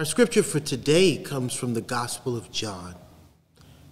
Our scripture for today comes from the Gospel of John,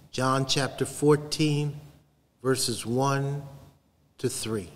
John chapter 14, verses 1 to 3.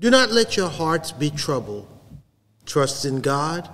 Do not let your hearts be troubled. Trust in God,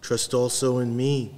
trust also in me.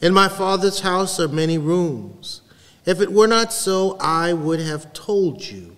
In my Father's house are many rooms. If it were not so, I would have told you.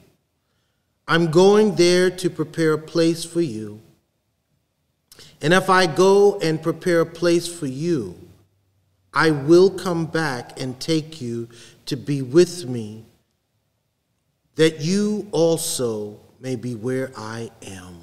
I'm going there to prepare a place for you. And if I go and prepare a place for you, I will come back and take you to be with me, that you also may be where I am.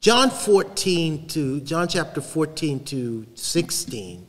John 14 to John chapter 14 to 16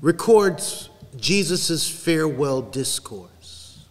records Jesus' farewell discourse.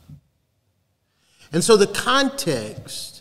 And so the context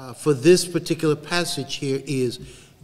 uh, for this particular passage here is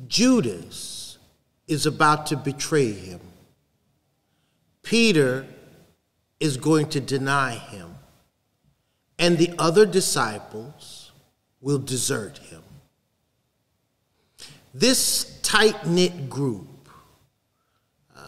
Judas is about to betray him. Peter is going to deny him. And the other disciples will desert him. This tight knit group uh,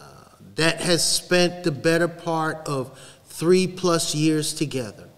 that has spent the better part of three plus years together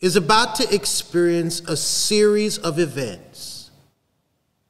is about to experience a series of events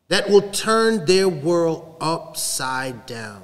that will turn their world upside down.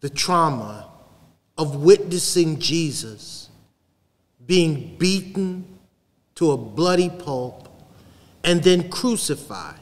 The trauma of witnessing Jesus being beaten to a bloody pulp and then crucified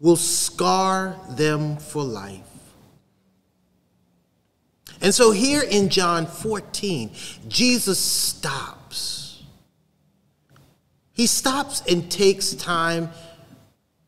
will scar them for life. And so here in John 14, Jesus stops. He stops and takes time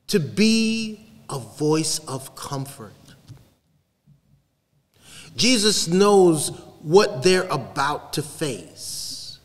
to be a voice of comfort. Jesus knows what they're about to face.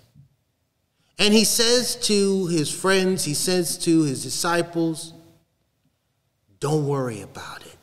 And he says to his friends, he says to his disciples, don't worry about it.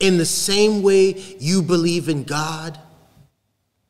In the same way you believe in God,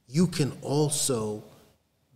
you can also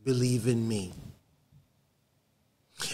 believe in me.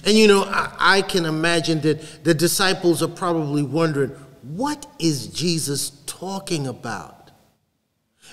And you know, I, I, can imagine that the disciples are probably wondering, what is Jesus talking about?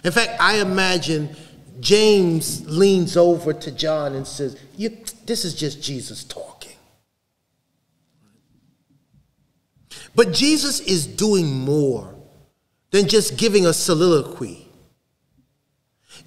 In fact, I imagine James leans over to John and says, This is just Jesus talking. But Jesus is doing more than just giving a soliloquy.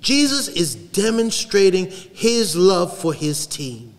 Jesus is demonstrating his love for his team.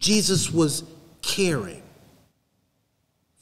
Jesus was caring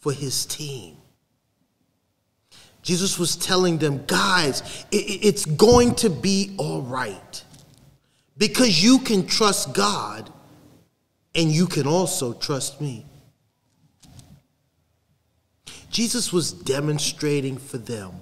for his team. Jesus was telling them, guys, it's going to be all right because you can trust God and you can also trust me. Jesus was demonstrating for them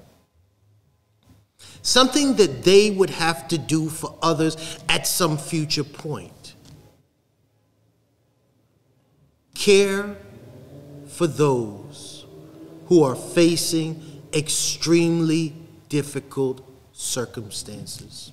something that they would have to do for others at some future point. Care for those who are facing extremely difficult circumstances.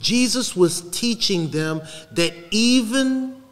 Jesus was teaching them that even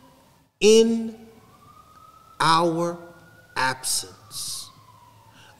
in our absence,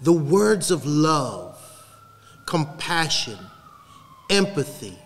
the words of love, compassion, empathy,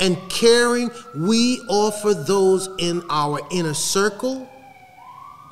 and caring we offer those in our inner circle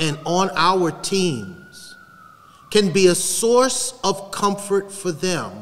and on our teams can be a source of comfort for them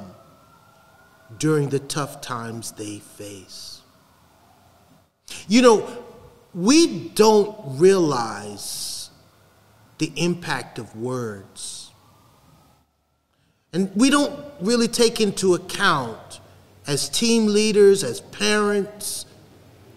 during the tough times they face. You know, we don't realize the impact of words. And we don't really take into account, as team leaders, as parents,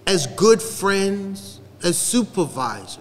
as good friends, as supervisors,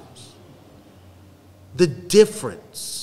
the difference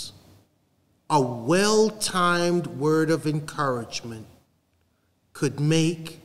a well timed word of encouragement could make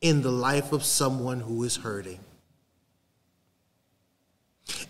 in the life of someone who is hurting.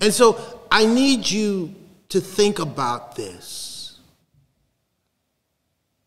And so I need you to think about this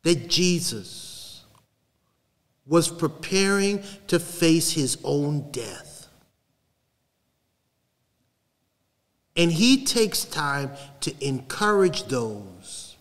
that Jesus was preparing to face his own death. And he takes time to encourage those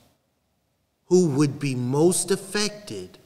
who would be most affected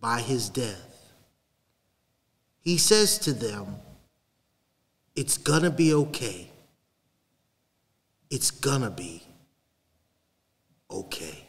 by his death. He says to them, It's gonna be okay. It's gonna be okay.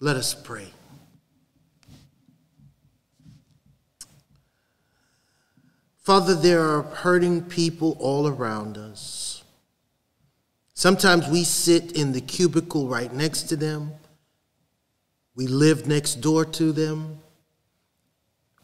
Let us pray. Father, there are hurting people all around us. Sometimes we sit in the cubicle right next to them. We live next door to them.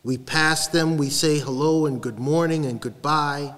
We pass them, we say hello and good morning and goodbye,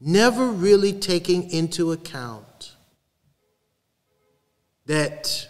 never really taking into account that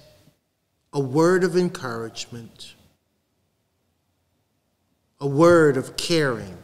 a word of encouragement, a word of caring,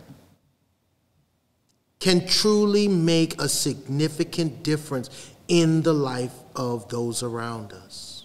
can truly make a significant difference in the life of those around us.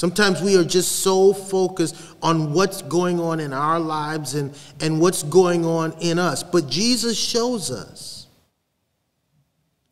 Sometimes we are just so focused on what's going on in our lives and, and what's going on in us. But Jesus shows us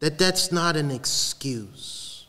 that that's not an excuse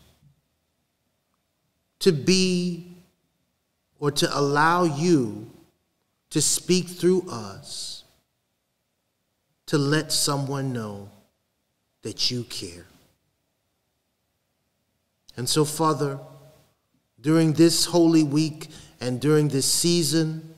to be or to allow you to speak through us to let someone know that you care. And so, Father, during this holy week and during this season,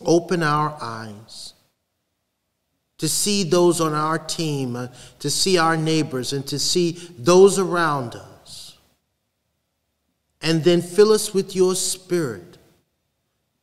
open our eyes to see those on our team, uh, to see our neighbors, and to see those around us. And then fill us with your spirit,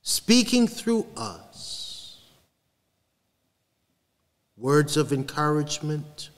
speaking through us words of encouragement,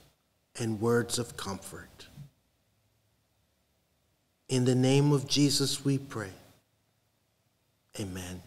and words of comfort. In the name of Jesus, we pray. Amen.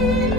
pastures he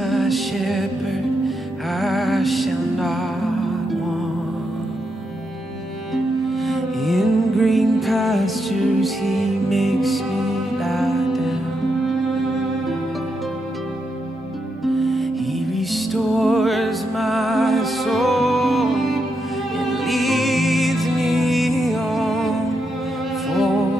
makes me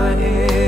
my head.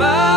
my